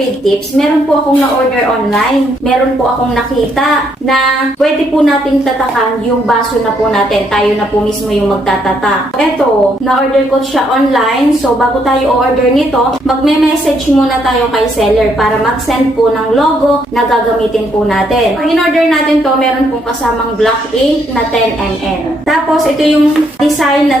katipid tips, meron po akong na-order online. Meron po akong nakita na pwede po nating tatakan yung baso na po natin. Tayo na po mismo yung magtatata. Ito, na-order ko siya online. So, bago tayo order nito, magme-message muna tayo kay seller para mag-send po ng logo na gagamitin po natin. Pag in-order natin to, meron pong kasamang black ink na 10ml. Tapos, ito yung design na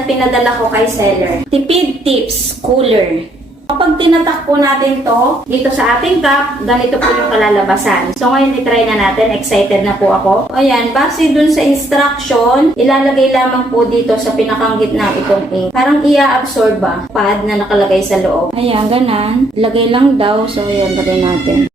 pinadala ko kay seller. Tipid tips, cooler. Kapag tinatak po natin to dito sa ating cup, ganito po yung kalalabasan. So ngayon itry na natin, excited na po ako. Ayan, base dun sa instruction, ilalagay lamang po dito sa pinakang gitna itong ink. Parang ia-absorb ba? Pad na nakalagay sa loob. Ayan, ganan. Lagay lang daw. So ayan, lagay natin.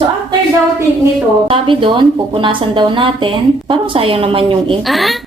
So after daw tin- nito, sabi doon, pupunasan daw natin. Parang sayang naman yung ink. Ah?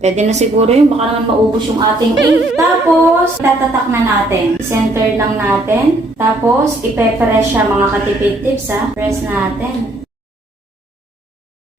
Pwede na siguro yun, baka naman maubos yung ating ink. Tapos, tatatak na natin. Center lang natin. Tapos, ipe-press siya mga katipid tips ha. Press natin.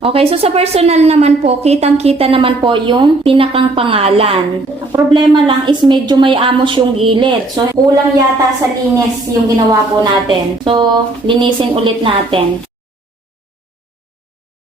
Okay, so sa personal naman po, kitang-kita naman po yung pinakang pangalan. Ang problema lang is medyo may amos yung gilid. So, kulang yata sa linis yung ginawa po natin. So, linisin ulit natin.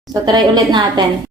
So, try ulit natin.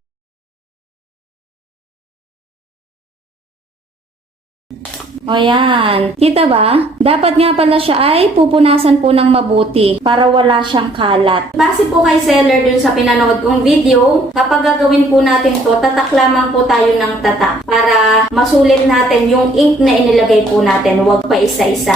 O yan. Kita ba? Dapat nga pala siya ay pupunasan po ng mabuti para wala siyang kalat. Base po kay seller dun sa pinanood kong video, kapag gagawin po natin to, tatak lamang po tayo ng tatak para masulit natin yung ink na inilagay po natin. Huwag pa isa-isa.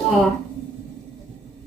Oh.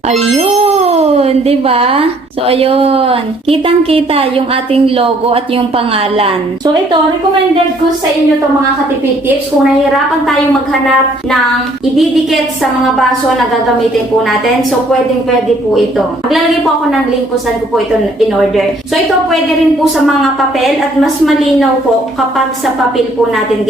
Ayun, 'di ba? So ayun, kitang-kita yung ating logo at yung pangalan. So ito, recommended ko sa inyo to mga katipid tips kung nahihirapan tayong maghanap ng ididikit sa mga baso na gagamitin po natin. So pwedeng pwede po ito. Maglalagay po ako ng link kung saan ko po ito in order. So ito pwede rin po sa mga papel at mas malinaw po kapag sa papel po natin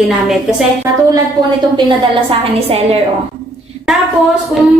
ginamit. Kasi katulad po nitong pinadala sa akin ni seller, oh. Tapos, kung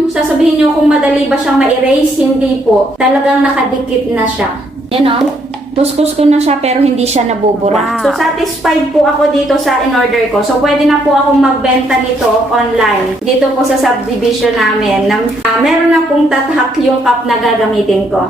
sasabihin nyo kung madali ba siyang ma-erase, hindi po. Talagang nakadikit na siya. Yan o. Kuskus ko na siya pero hindi siya nabubura. Wow. So, satisfied po ako dito sa in-order ko. So, pwede na po akong magbenta nito online. Dito po sa subdivision namin. Na, ah, meron na pong tatak yung cup na gagamitin ko.